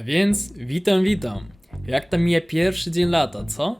A więc witam, witam. Jak tam mija pierwszy dzień lata, co?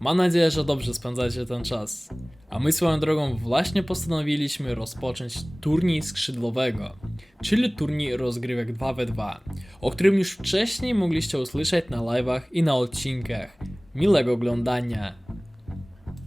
Mam nadzieję, że dobrze spędzacie ten czas. A my swoją drogą właśnie postanowiliśmy rozpocząć turniej skrzydłowego, czyli turniej rozgrywek 2v2, o którym już wcześniej mogliście usłyszeć na live'ach i na odcinkach. Miłego oglądania.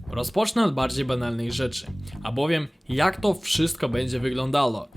Rozpocznę od bardziej banalnych rzeczy, a bowiem jak to wszystko będzie wyglądało.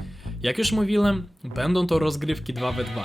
Jak już mówiłem, będą to rozgrywki 2v2,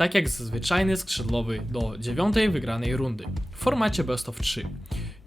tak jak zwyczajny skrzydłowy do dziewiątej wygranej rundy w formacie best of 3.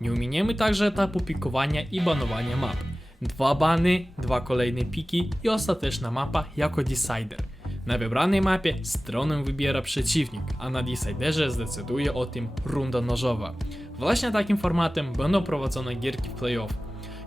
Nie ominiemy także etapu pikowania i banowania map. Dwa bany, dwa kolejne piki i ostateczna mapa jako decider. Na wybranej mapie stronę wybiera przeciwnik, a na deciderze zdecyduje o tym runda nożowa. Właśnie takim formatem będą prowadzone gierki w playoff.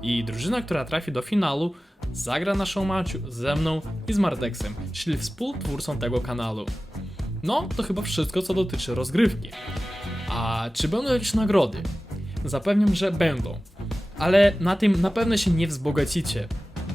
I drużyna, która trafi do finału, zagra naszą maciu ze mną i z Mardexem, czyli współtwórcą tego kanału. No, to chyba wszystko, co dotyczy rozgrywki. A czy będą jakieś nagrody? Zapewniam, że będą. Ale na tym na pewno się nie wzbogacicie.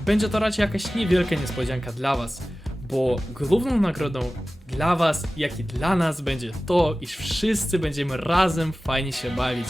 Będzie to raczej jakaś niewielka niespodzianka dla Was, bo główną nagrodą dla Was, jak i dla nas będzie to, iż wszyscy będziemy razem fajnie się bawić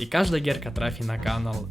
i każda gierka trafi na kanał.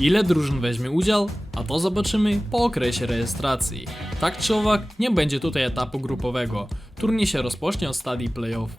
Ile drużyn weźmie udział? A to zobaczymy po okresie rejestracji. Tak czy owak, nie będzie tutaj etapu grupowego. Turniej się rozpocznie od stadii playoff.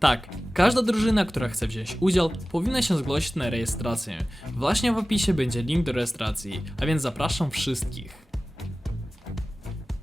Tak, każda drużyna, która chce wziąć udział, powinna się zgłosić na rejestrację. Właśnie w opisie będzie link do rejestracji, a więc zapraszam wszystkich.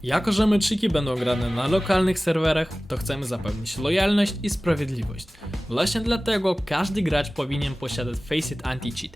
Jako, że meczyki będą grane na lokalnych serwerach, to chcemy zapewnić lojalność i sprawiedliwość. Właśnie dlatego każdy gracz powinien posiadać Faceit Anti-Cheat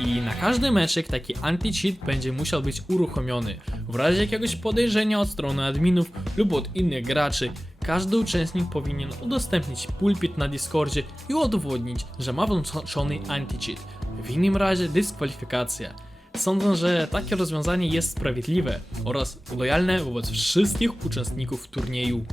i na każdy meczyk taki anti-cheat będzie musiał być uruchomiony. W razie jakiegoś podejrzenia od strony adminów lub od innych graczy, każdy uczestnik powinien udostępnić pulpit na Discordzie i udowodnić, że ma włączony anti-cheat. W innym razie dyskwalifikacja. Sądzę, że takie rozwiązanie jest sprawiedliwe oraz lojalne wobec wszystkich uczestników turnieju.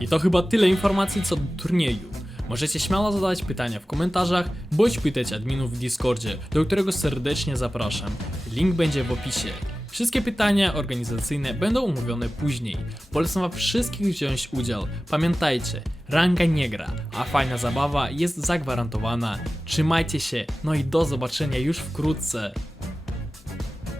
I to chyba tyle informacji co do turnieju. Możecie śmiało zadać pytania w komentarzach, bądź pytać adminów w Discordzie, do którego serdecznie zapraszam. Link będzie w opisie. Wszystkie pytania organizacyjne będą omówione później. Polecam wam wszystkich wziąć udział. Pamiętajcie, ranga nie gra, a fajna zabawa jest zagwarantowana. Trzymajcie się, no i do zobaczenia już wkrótce.